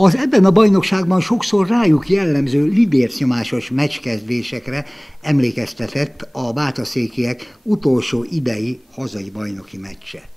Az ebben a bajnokságban sokszor rájuk jellemző libércnyomásos meccskezdésekre emlékeztetett a bátaszékiek utolsó idei hazai bajnoki meccse.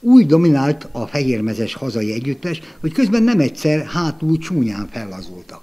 Úgy dominált a fehérmezes hazai együttes, hogy közben nem egyszer hátul csúnyán fellazultak.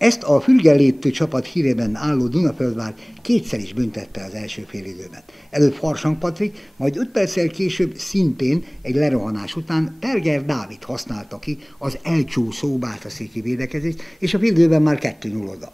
Ezt a fürgeléptő csapat hírében álló Dunaföldvár kétszer is büntette az első félidőben. Előbb Farsang Patrik, majd öt perccel később szintén egy lerohanás után Perger Dávid használta ki az elcsúszó bátaszéki védekezést, és a félidőben már kettő 0 oda.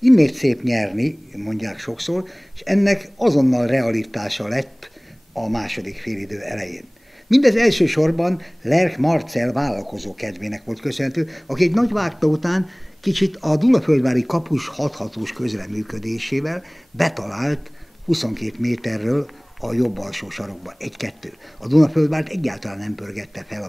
Immért szép nyerni, mondják sokszor, és ennek azonnal realitása lett a második félidő elején. Mindez elsősorban Lerk Marcel vállalkozó kedvének volt köszönhető, aki egy nagy vágta után kicsit a Dunaföldvári kapus hathatós közreműködésével betalált 22 méterről a jobb alsó sarokba, egy-kettő. A Dunaföldvárt egyáltalán nem pörgette fel a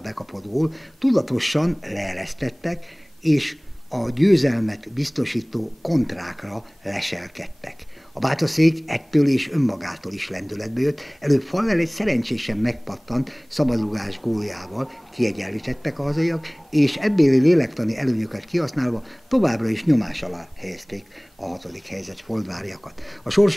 bekapott gól, tudatosan leeresztettek, és a győzelmet biztosító kontrákra leselkedtek. A bátaszék ettől és önmagától is lendületbe jött, előbb Faller egy szerencsésen megpattant szabadrugás góljával kiegyenlítettek a hazaiak, és ebbéli lélektani előnyöket kihasználva továbbra is nyomás alá helyezték a hatodik helyzet foldvárjakat. A sors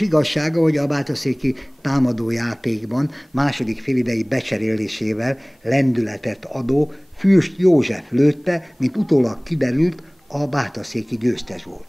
igazsága, hogy a bátaszéki támadó játékban második félidei becserélésével lendületet adó Fürst József lőtte, mint utólag kiderült, a bátaszéki győztes volt.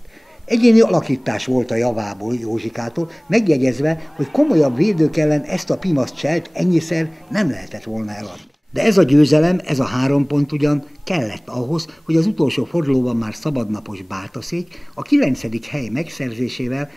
Egyéni alakítás volt a javából Józsikától, megjegyezve, hogy komolyabb védők ellen ezt a pimaszt cselt ennyiszer nem lehetett volna eladni. De ez a győzelem, ez a három pont ugyan kellett ahhoz, hogy az utolsó fordulóban már szabadnapos Bátaszék a kilencedik hely megszerzésével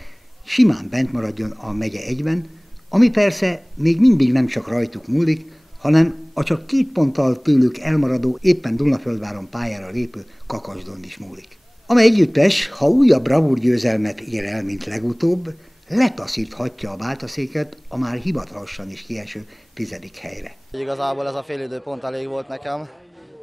simán bent maradjon a megye egyben, ami persze még mindig nem csak rajtuk múlik, hanem a csak két ponttal tőlük elmaradó, éppen Dunaföldváron pályára lépő Kakasdon is múlik. Amely együttes, ha újabb bravúrgyőzelmet ér el, mint legutóbb, letaszíthatja a váltaszéket a már hivatalosan is kieső tizedik helyre. Igazából ez a félidő pont elég volt nekem,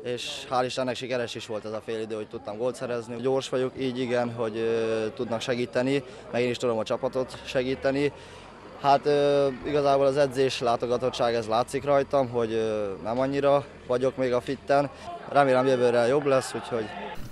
és hál' Istennek sikeres is volt ez a félidő, hogy tudtam gólt szerezni. Gyors vagyok, így igen, hogy ö, tudnak segíteni, meg én is tudom a csapatot segíteni. Hát ö, igazából az edzés látogatottság ez látszik rajtam, hogy ö, nem annyira vagyok még a fitten. Remélem jövőre jobb lesz, úgyhogy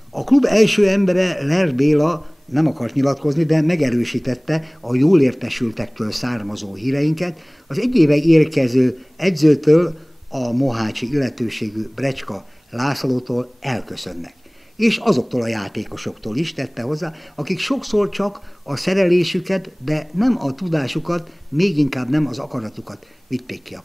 a klub első embere Ler Béla nem akart nyilatkozni, de megerősítette a jól értesültektől származó híreinket. Az egy éve érkező edzőtől a mohácsi illetőségű Brecska Lászlótól elköszönnek. És azoktól a játékosoktól is tette hozzá, akik sokszor csak a szerelésüket, de nem a tudásukat, még inkább nem az akaratukat vitték ki a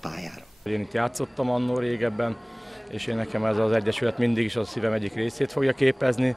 pályára. Én itt játszottam annó régebben, és én nekem ez az Egyesület mindig is a szívem egyik részét fogja képezni.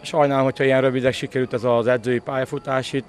Sajnálom, hogyha ilyen rövidek sikerült ez az edzői pályafutás itt.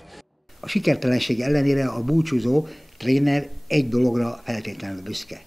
A sikertelenség ellenére a búcsúzó tréner egy dologra feltétlenül büszke.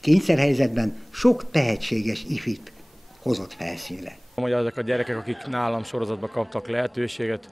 Kényszerhelyzetben sok tehetséges ifit hozott felszínre. Hogy ezek a gyerekek, akik nálam sorozatban kaptak lehetőséget,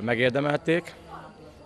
megérdemelték,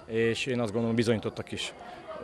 és én azt gondolom bizonyítottak is.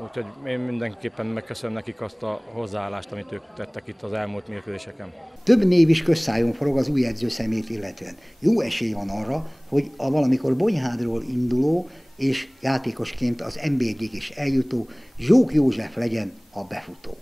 Úgyhogy én mindenképpen megköszönöm nekik azt a hozzáállást, amit ők tettek itt az elmúlt mérkőzéseken. Több név is közszájon forog az új edző szemét illetően. Jó esély van arra, hogy a valamikor Bonyhádról induló és játékosként az nb is eljutó Zsók József legyen a befutó.